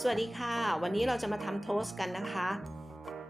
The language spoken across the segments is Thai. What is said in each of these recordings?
สวัสดีค่ะ วันนี้เราจะมาทำโทสกันนะคะ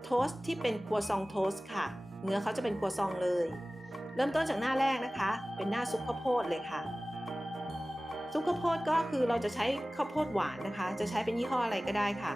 โทสที่เป็นครัวซองโทสค่ะ เนื้อเขาจะเป็นครัวซองเลย เริ่มต้นจากหน้าแรกนะคะ เป็นหน้าซุปข้าวโพดเลยค่ะ ซุปข้าวโพดก็คือเราจะใช้ข้าวโพดหวานนะคะ จะใช้เป็นยี่ห้ออะไรก็ได้ค่ะ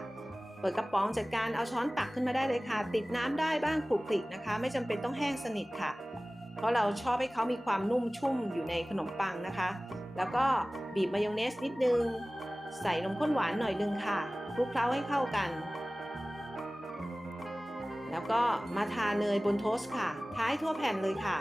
เปิดกระป๋องจัดการเอาช้อนตักขึ้นมาได้เลยค่ะ ติดน้ำได้บ้างขลุกคลิกนะคะ ไม่จำเป็นต้องแห้งสนิทค่ะ เพราะเราชอบให้เขามีความนุ่มชุ่มอยู่ในขนมปังนะคะ แล้วก็บีบมายองเนสนิดนึง ใส่นมข้นหวานหน่อยนึงค่ะคลุกเคล้าให้เข้ากัน แล้วก็มาทาเนยบนโทสต์ค่ะทาให้ทั่วแผ่นเลยค่ะ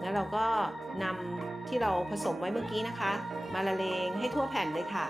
แล้วเราก็นำที่เราผสมไว้เมื่อกี้นะคะ มาละเลงให้ทั่วแผ่นเลยค่ะ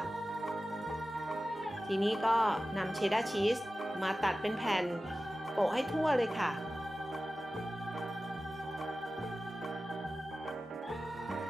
ทีนี้ก็นำเชดดาร์ชีสมาตัดเป็นแผ่นโปะให้ทั่วเลยค่ะ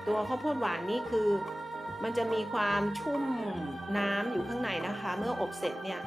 ตัวข้าวโพดหวานนี่คือ มันจะมีความชุ่มน้ำอยู่ข้างในนะคะ เมื่ออบเสร็จเนี่ย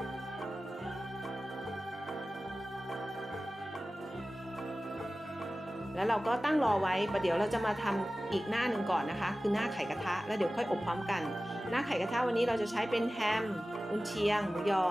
แล้วเราก็ตั้งรอไว้ประเดี๋ยวเราจะมาทำอีกหน้าหนึ่งก่อนนะคะ คือหน้าไข่กระทะ แล้วเดี๋ยวค่อยอบพร้อมกัน หน้าไข่กระทะวันนี้เราจะใช้เป็นแฮม อุนเชียง หมูยอ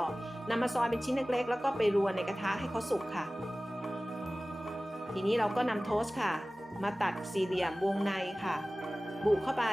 นำมาซอยเป็นชิ้นเล็กๆ แล้วก็ไปรวนในกระทะให้เขาสุกค่ะ ทีนี้เราก็นำโทสต์ค่ะ มาตัดสี่เหลี่ยมวงในค่ะ บุเข้าไป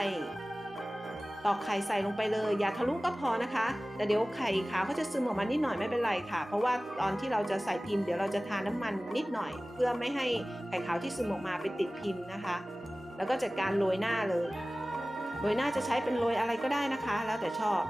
ตอกไข่ใส่ลงไปเลย อย่าทะลุก็พอนะคะ แต่เดี๋ยวไข่ขาวเขาจะซึมออกมานิดหน่อยไม่เป็นไรค่ะ เพราะว่าตอนที่เราจะใส่พิมพ์เดี๋ยวเราจะทาน้ำมันนิดหน่อย เพื่อไม่ให้ไข่ขาวที่ซึมออกมาไปติดพิมพ์นะคะ แล้วก็จัดการโรยหน้าเลยโรยหน้าจะใช้เป็นโรยอะไรก็ได้นะคะ แล้วแต่ชอบ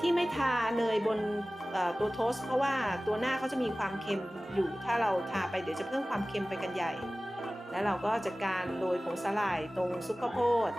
ที่ไม่ทาเนยบนตัวโทสเพราะว่าตัวหน้าเขาจะมีความเค็มอยู่ ถ้าเราทาไปเดี๋ยวจะเพิ่มความเค็มไปกันใหญ่ แล้วเราก็จัดการโรยผงสลายตรงซุปข้าวโพด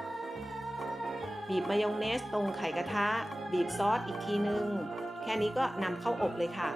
บีบมายองเนสตรงไข่กระทะ บีบซอสอีกทีนึง แค่นี้ก็นำเข้าอบเลยค่ะ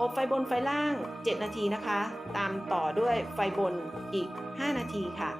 อบไฟบนไฟล่าง 7 นาทีนะคะ ตามต่อด้วยไฟบนอีก 5 นาทีค่ะ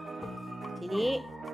ทีนี้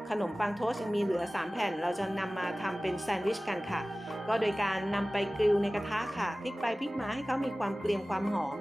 ขนมปังโทสต์ยังมีเหลือ 3 แผ่น เราจะนำมาทำเป็นแซนด์วิชกันค่ะ ก็โดยการนำไปกริลในกระทะค่ะ พลิกไปพลิกมาให้เขามีความเกรียมความหอม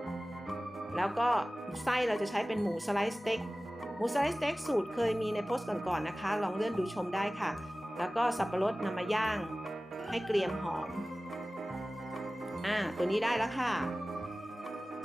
แล้วก็ไส้เราจะใช้เป็นหมูสไลด์สเต็กหมูสไลด์สเต็กสูตรเคยมีในโพสต์ก่อนๆนะคะ ลองเลื่อนดูชมได้ค่ะ แล้วก็สับปะรดนำมาย่างให้เกรียมหอม อ่า ตัวนี้ได้แล้วค่ะ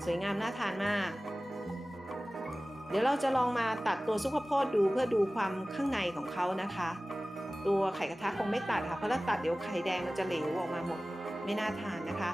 สวยงามน่าทานมาก เดี๋ยวเราจะลองมาตัดตัวซุปข้าวโพดดูเพื่อดูความข้างในของเขานะคะ ตัวไข่กระทะคงไม่ตัดค่ะ เพราะถ้าตัดเดี๋ยวไข่แดงมันจะเหลวออกมาหมด ไม่น่าทานนะคะ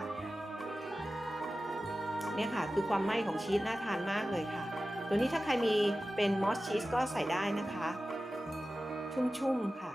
เนี่ยค่ะคือความไหม้ของชีสน่าทานมากเลยค่ะ ตัวนี้ถ้าใครมีเป็นมอสชีสก็ใส่ได้นะคะ ชุ่มๆค่ะ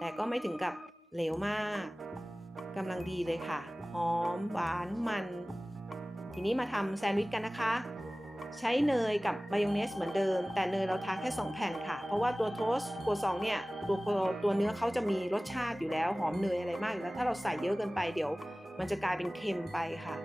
แต่ก็ไม่ถึงกับเหลวมากกำลังดีเลยค่ะ หอม หวาน มัน ทีนี้มาทำแซนด์วิชกันนะคะ ใช้เนยกับมายองเนสเหมือนเดิม แต่เนยเราทาแค่ 2 แผ่นค่ะ เพราะว่าตัวโทสต์กัวซองเนี่ย ตัวตัวเนื้อเขาจะมีรสชาติอยู่แล้ว หอมเนยอะไรมากอยู่แล้ว ถ้าเราใส่เยอะเกินไปเดี๋ยว มันจะกลายเป็นเค็มไปค่ะ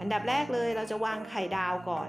อันดับแรกเลยเราจะวางไข่ดาวก่อน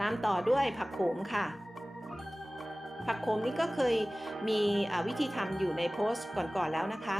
ตามต่อด้วยผักโขมค่ะ ผักโขมนี่ก็เคยมีวิธีทำอยู่ในโพสต์ก่อนๆแล้วนะคะ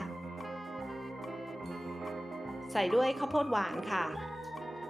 ใส่ด้วยข้าวโพดหวานค่ะ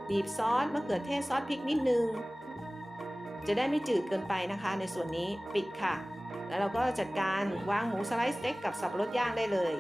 บีบซอสมะเขือเทศซอสพริกนิดนึง จะได้ไม่จืดเกินไปนะคะ ในส่วนนี้ปิดค่ะ แล้วเราก็จัดการวางหมูสไลด์สเต็กกับสับปะรดย่างได้เลย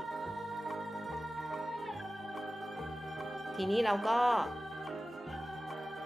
ทีนี้เราก็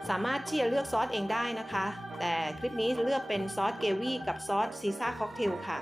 สามารถที่จะเลือกซอสเองได้นะคะ แต่คลิปนี้เลือกเป็นซอสเกวี่กับซอสซีซ่าค็อกเทลค่ะ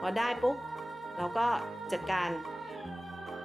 พอได้ปุ๊บเราก็จัดการ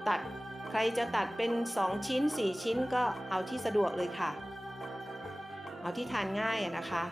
ตัดใครจะตัดเป็น 2 ชิ้น 4 ชิ้นก็เอาที่สะดวกเลยค่ะ เอาที่ทานง่ายนะคะ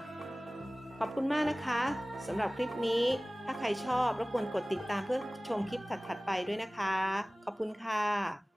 ขอบคุณมากนะคะสำหรับคลิปนี้ถ้าใครชอบรบกวนกดติดตามเพื่อชมคลิปถัดๆไปด้วยนะคะ ขอบคุณค่ะ